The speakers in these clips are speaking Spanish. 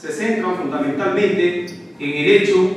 se centran fundamentalmente en el hecho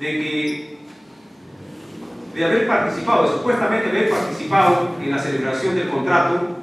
de que de haber participado, supuestamente haber participado en la celebración del contrato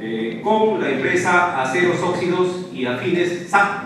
eh, con la empresa Aceros Óxidos y Afines SAP,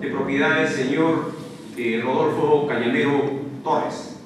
de propiedad del señor eh, Rodolfo Cañamero Torres.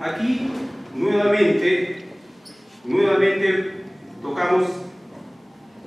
Aquí, nuevamente, nuevamente tocamos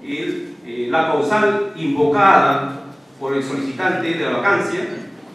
eh, la causal invocada por el solicitante de la vacancia,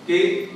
que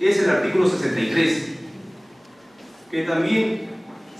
es el artículo 63, que también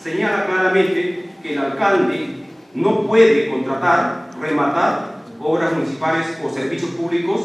señala claramente que el alcalde no puede contratar, rematar obras municipales o servicios públicos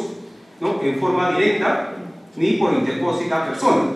¿no? en forma directa ni por interpósita persona.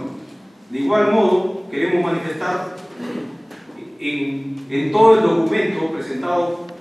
De igual modo, queremos manifestar en, en todo el documento presentado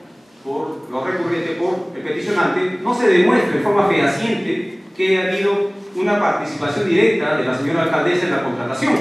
por lo recurrente por el peticionante, no se demuestra de forma fehaciente que ha habido una participación directa de la señora alcaldesa en la contratación.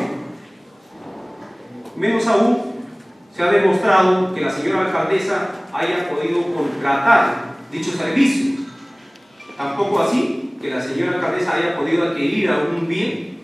Menos aún se ha demostrado que la señora alcaldesa haya podido contratar dicho servicio. Tampoco así que la señora alcaldesa haya podido adquirir algún bien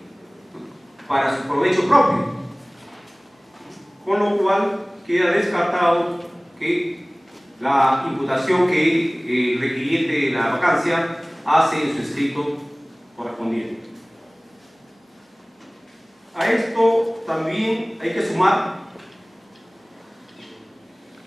para su provecho propio. Con lo cual queda descartado que la imputación que el requiriente de la vacancia hace en su escrito correspondiente. A esto también hay que sumar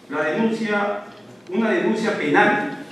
la denuncia, una denuncia penal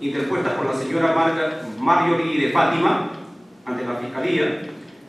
interpuesta por la señora Marjorie de Fátima ante la Fiscalía,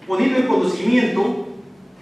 poniendo en conocimiento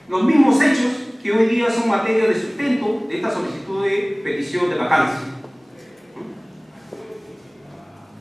los mismos hechos que hoy día son materia de sustento de esta solicitud de petición de vacancia.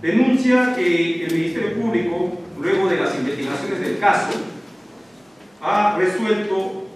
Denuncia que el Ministerio Público, luego de las investigaciones del caso, ha resuelto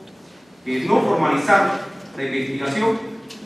eh, no formalizar la investigación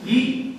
y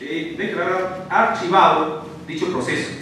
eh, declarar archivado dicho proceso.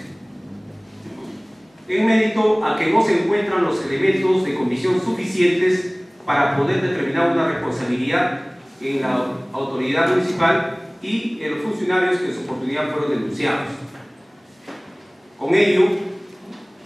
En mérito a que no se encuentran los elementos de condición suficientes para poder determinar una responsabilidad en la autoridad municipal y en los funcionarios que en su oportunidad fueron denunciados. Con ello,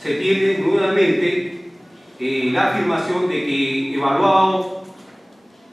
se tiene nuevamente eh, la afirmación de que evaluado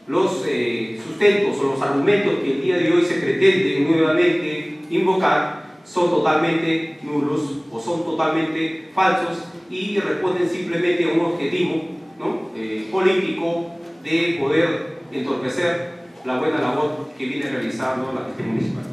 los eh, sustentos o los argumentos que el día de hoy se pretende nuevamente invocar, son totalmente nulos o son totalmente falsos y responden simplemente a un objetivo ¿no? eh, político de poder entorpecer la buena labor que viene realizando la gestión municipal.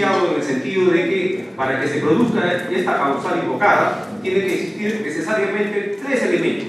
En el sentido de que para que se produzca esta causal invocada tiene que existir necesariamente tres elementos.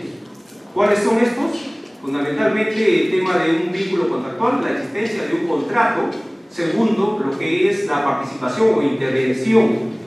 ¿Cuáles son estos? Fundamentalmente el tema de un vínculo contractual, la existencia de un contrato Segundo, lo que es la participación o intervención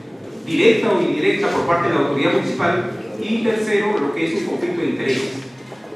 directa o indirecta por parte de la autoridad municipal. Y tercero, lo que es un conflicto de intereses.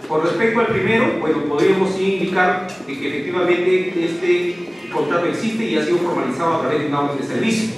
Con respecto al primero, bueno, podríamos indicar que efectivamente este contrato existe y ha sido formalizado a través de una orden de servicio.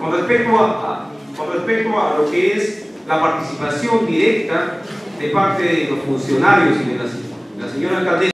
Con respecto a, con respecto a lo que es la participación directa de parte de los funcionarios y de la, de la señora alcaldesa,